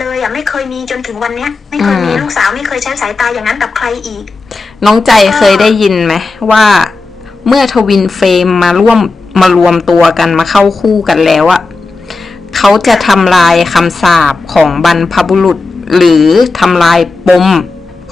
เลยอะไม่เคยมีจนถึงวันเนี้ย ไม่เคยมีอืมลูกสาวไม่เคยใช้สายตาอย่างนั้นกับใครอีก น้องใจเคยได้ยินไหมว่าเมื่อทวินเฟรมมาร่วมมารวมตัวกันมาเข้าคู่กันแล้วอะเขาจะทำลายคำสาปของบรรพบุรุษ หรือทำลายปม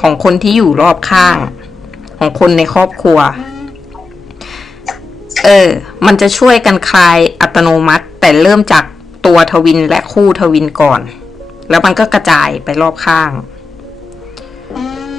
ของคนที่อยู่รอบข้าง ของคนในครอบครัว เออ มันจะช่วยกันคลายอัตโนมัติ แต่เริ่มจากตัวทวินและคู่ทวินก่อน แล้วมันก็กระจายไปรอบข้าง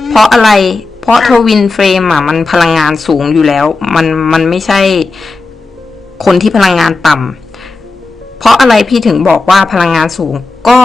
เพราะอะไร เพราะทวินเฟรมอะ มันพลังงานสูงอยู่แล้ว มันมันไม่ใช่คนที่พลังงานต่ำ เพราะอะไรพี่ถึงบอกว่าพลังงานสูง ก็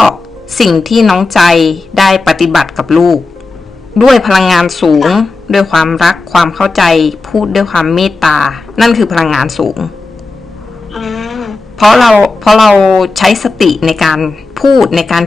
สิ่งที่น้องใจได้ปฏิบัติกับลูก ด้วยพลังงานสูง ด้วยความรักความเข้าใจ พูดด้วยความเมตตา นั่นคือพลังงานสูงอืมเพราะเราเพราะเราใช้สติในการพูดในการ